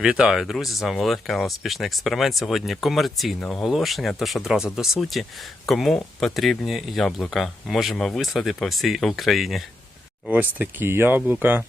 Вітаю, друзі! З вами Олег, канал Успішний експеримент. Сьогодні комерційне оголошення, тож одразу до суті. Кому потрібні яблука? Можемо вислати по всій Україні. Ось такі яблука.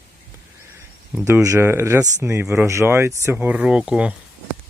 Дуже рясний врожай цього року.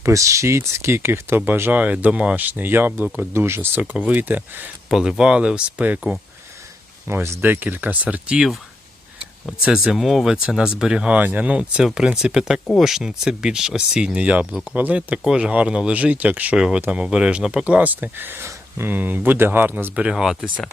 Пишіть, скільки хто бажає. Домашнє яблуко, дуже соковите. Поливали в спеку. Ось декілька сортів. Це зимове, це на зберігання. Ну, це, в принципі, також, ну, це більш осіннє яблуко, але також гарно лежить, якщо його там обережно покласти, буде гарно зберігатися.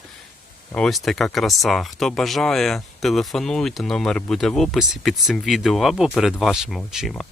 Ось така краса. Хто бажає, телефонуйте, номер буде в описі під цим відео або перед вашими очима.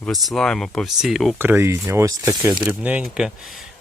Висилаємо по всій Україні. Ось таке дрібненьке,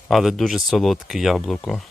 але дуже солодке яблуко.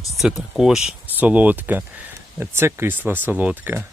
Ось це також солодке. Це кисло солодке.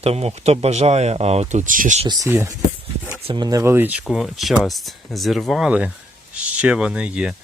Тому хто бажає, а отут ще щось є. Це ми невеличку часть зірвали, ще вони є.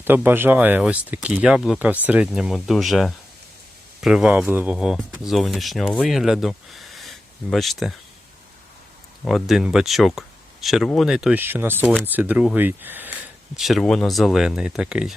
Хто бажає, ось такі яблука в середньому дуже привабливого зовнішнього вигляду. Бачите, один бачок червоний, той, що на сонці, другий червоно-зелений такий.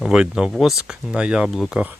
Видно воск на яблуках.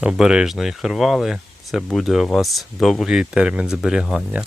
Обережно їх рвали. Це буде у вас довгий термін зберігання.